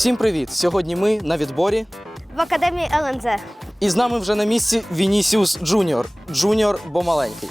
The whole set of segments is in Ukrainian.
Всім привіт! Сьогодні ми на відборі, в академії ЛНЗ. і з нами вже на місці Вінісіус Джуніор. Джуніор, бо маленький.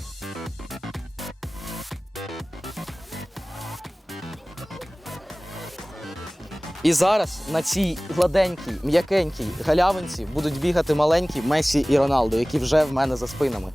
І зараз на цій гладенькій, м'якенькій галявинці будуть бігати маленькі Месі і Роналдо, які вже в мене за спинами.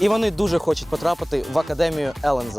І вони дуже хочуть потрапити в академію ЛНЗ.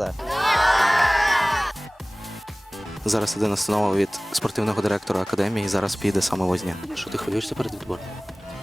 Зараз іде настанова від спортивного директора академії. Зараз піде саме возня. Що ти хвилюєшся перед відбором?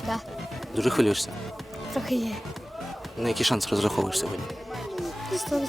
Да. Дуже хвилюєшся. Трохи є. На який шанс розраховуєш сьогодні? 100%.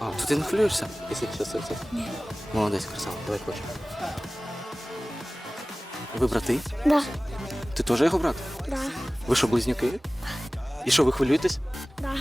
А, то ти не хвилюєшся? Якщо чесно, це? Ні. Молодець, красава, давай хоче. Ви брати? Да. Ти теж його брат? Да. Ви що, близнюки? І що, ви хвилюєтесь? Да.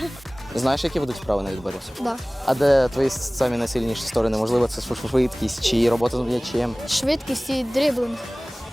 Знаєш, які будуть вправи на відборі? Да. А де твої самі найсильніші сторони? Можливо, це швидкість чи робота з м'ячем? Швидкість і дриблинг.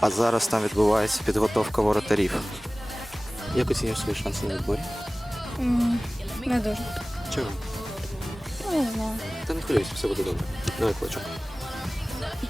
А зараз там відбувається підготовка воротарів. Як оцінюєш свої шанси на відборі? Не дуже. Чого? Ну, не знаю. Та не хвилюйся, все буде добре. Давай кулачок.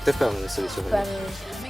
Ти впевнений в собі сьогодні? Впевнений.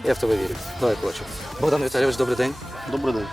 Я в тебе вірю. Давай кулачок. Богдан Віталійович, добрий день. Добрий день.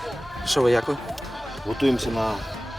Що ви як ви? Готуємося на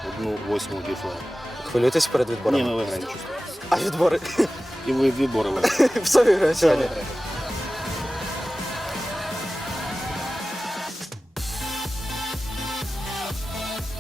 одну восьму кіфла. Хвилюєтесь перед відбором? Ні, ми виграємо чисто. А відбори? І ви відбори виграємо. Все виграємо сьогодні.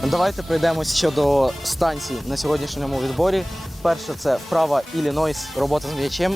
Давайте пройдемось щодо станцій на сьогоднішньому відборі. Перше це вправа Іллінойс, робота з м'ячем.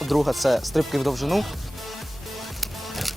Друга це стрибки в довжину.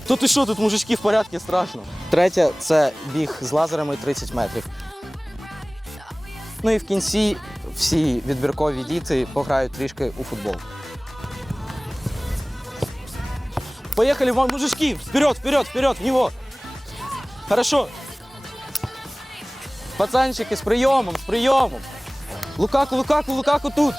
Тут і що, тут мужички в порядку, страшно. Третя це біг з лазерами 30 метрів. Ну і в кінці всі відбіркові діти пограють трішки у футбол. Поехали, вам, мужички! Вперед, вперед, вперед, в него! Хорошо. Пацанчики, с приемом, с приемом. Лукаку, Лукаку, Лукаку тут.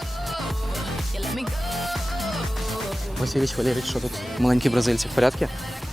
Васильевич, Валерійович, що тут? Маленькі бразильці в порядку?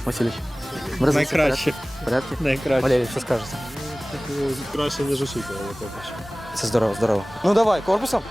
Васильович? Бразильці Найкраще. В порядку? Найкраще. Валерій, що скажете? Краще, ніж очікували поки що. Це здорово, здорово. Ну давай, корпусом.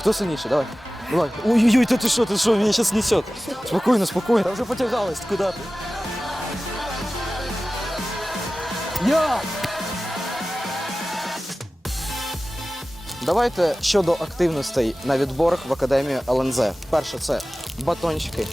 Хто сильніший? Давай. Давай. Ой-ой-ой, та ти що, ти що, меня сейчас несет. Спокойно, спокойно. Та вже потягалась, куди ти? Я! Давайте щодо активностей на відборах в академію ЛНЗ. Перше це батончики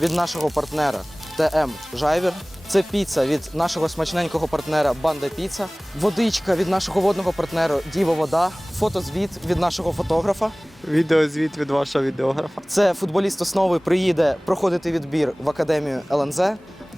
від нашого партнера ТМ Жайвер. Це піца від нашого смачненького партнера Банда Піца, водичка від нашого водного партнера Діво Вода, фотозвіт від нашого фотографа. Відеозвіт від вашого відеографа. Це футболіст основи приїде проходити відбір в академію ЛНЗ,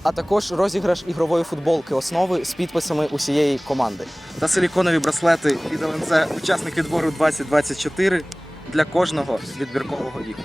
а також розіграш ігрової футболки основи з підписами усієї команди. Та силіконові браслети від ЛНЗ учасник відбору 2024 для кожного відбіркового віку.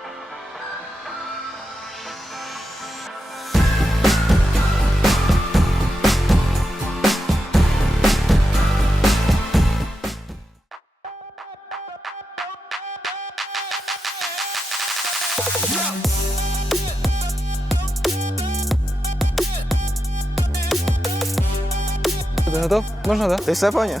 Готов? Можна, так? Ти все поняв?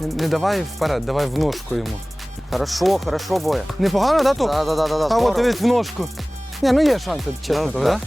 Не, не давай вперед, давай в ножку йому. Хорошо, хорошо, Боя. Непогано, да, Тух? Да, да, да, да, А от дивись в ножку. Ні, ну є шанси, чесно, Ну, так? да.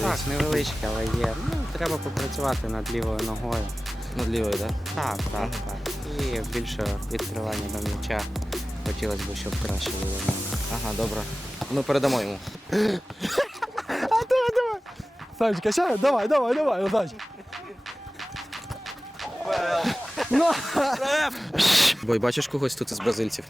Да? Так, невеличке, але є. Ну, треба попрацювати над лівою ногою. Над лівою, так? Так, так, так. І більше відкривання до м'яча. Хотілося б, щоб краще було. Ага, добре. Ми передамо йому. Санечка, ще? Давай, давай, давай, Санч. Ну, Бой, бачиш когось тут із бразильців?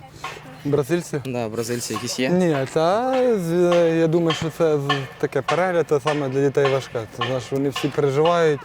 бразильці? Да, бразильці якісь є. Ні, це з- я думаю, що це з- таке перегляд, це саме для дітей важке. Це знаєш, вони всі переживають,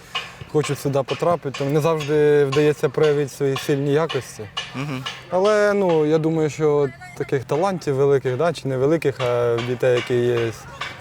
хочуть сюди потрапити. Там не завжди вдається проявити свої сильні якості. Але ну, я думаю, що таких талантів великих, да, чи невеликих, а в дітей, які є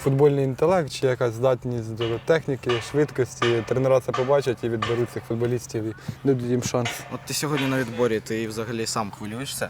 футбольний інтелект, чи якась здатність до техніки, швидкості, тренера це побачать і відберуть цих футболістів і дадуть їм шанс. От ти сьогодні на відборі, ти взагалі сам хвилюєшся.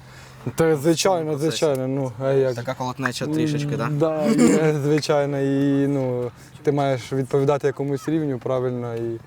Та звичайно, звичайно. Ну, а як? Така колотнеча трішечки, так? Да, є, звичайно, і ну, ти маєш відповідати якомусь рівню правильно. І,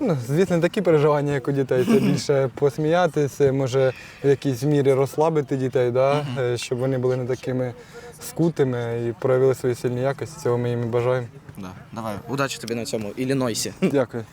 ну, звісно, не такі переживання, як у дітей. Це більше посміятися, може в якійсь мірі розслабити дітей, да? е, щоб вони були не такими скутими і проявили свої сильні якості. Цього ми їм і бажаємо. Да. Давай, удачі тобі на цьому Іллінойсі. Дякую.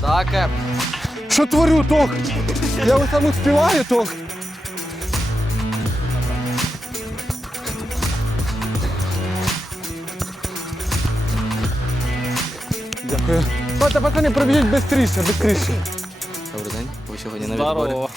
Так, Еп. Що творю, Тох? Я ось там співаю, Тох. Дякую. Пацани, пацани, пробіжіть швидше, швидше. Добрий день. Ви сьогодні на відборі.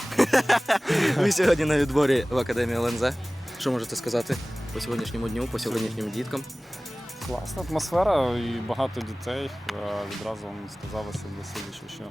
Ви сьогодні на відборі в Академії ЛНЗ. Що можете сказати по сьогоднішньому дню, по сьогоднішнім діткам? Класна атмосфера і багато дітей. Відразу вам собі, що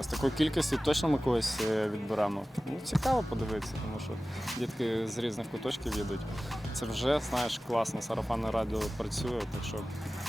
з такою кількістю точно ми когось е, відберемо. Ну, цікаво подивитися, тому що дітки з різних куточків їдуть. Це вже, знаєш, класно, сарафанне радіо працює, так що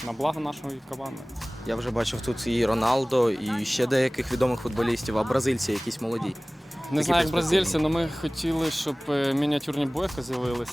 на благо нашої команди. Я вже бачив тут і Роналдо, і ще деяких відомих футболістів, а бразильці якісь молоді. Не знаю, як бразильці, але ми хотіли, щоб е, мініатюрні бойки з'явилися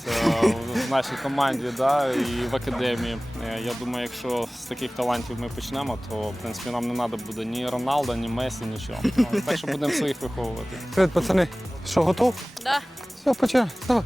в нашій команді да, і в академії. Е, Я думаю, якщо з таких талантів ми почнемо, то в принципі нам не треба буде ні Роналда, ні Месі, нічого. Ну, Так що будемо своїх виховувати. Привіт, пацани. Що, готов? Да. Все, почали. Давай.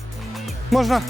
Можна?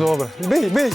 Добре. Бий, бий.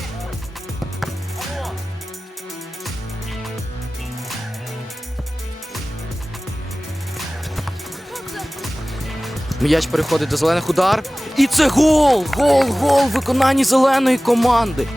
М'яч переходить до зелених удар. І це гол! Гол, гол в виконанні зеленої команди.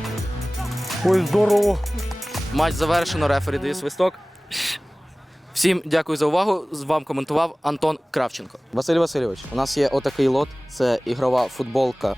Ой, здорово. Матч завершено, рефері дає свисток. Всім дякую за увагу. З вам коментував Антон Кравченко. Василь Васильович, у нас є отакий лот. Це ігрова футболка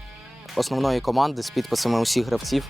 основної команди з підписами усіх гравців.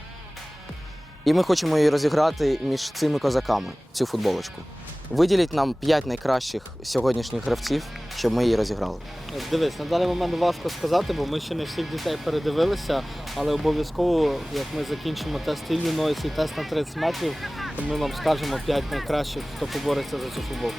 І ми хочемо її розіграти між цими козаками, цю футболочку. Виділіть нам 5 найкращих сьогоднішніх гравців, щоб ми її розіграли. Дивись, на даний момент важко сказати, бо ми ще не всіх дітей передивилися, але обов'язково, як ми закінчимо тест Іллінойс і тест на 30 метрів, то ми вам скажемо 5 найкращих, хто побореться за цю футболку.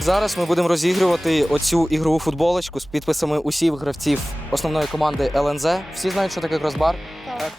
Зараз ми будемо розігрувати оцю ігрову футболочку з підписами усіх гравців основної команди ЛНЗ. Всі знають, що таке кросбар. Так.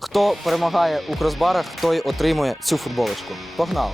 Хто перемагає у кросбарах, той отримує цю футболочку. Погнали!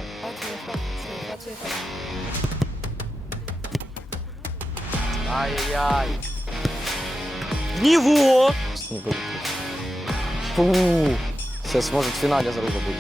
Ай-яй-яй! Ніво! Фу! Зараз можуть в фіналі зараз забити.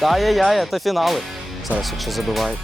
Ай-яй-яй, це фінали. Зараз, якщо забивають,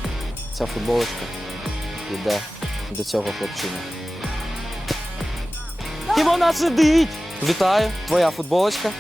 ця футболочка йде до цього хлопчина. І вона сидить! Вітаю, твоя футболочка.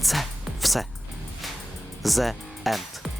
Це все. The end.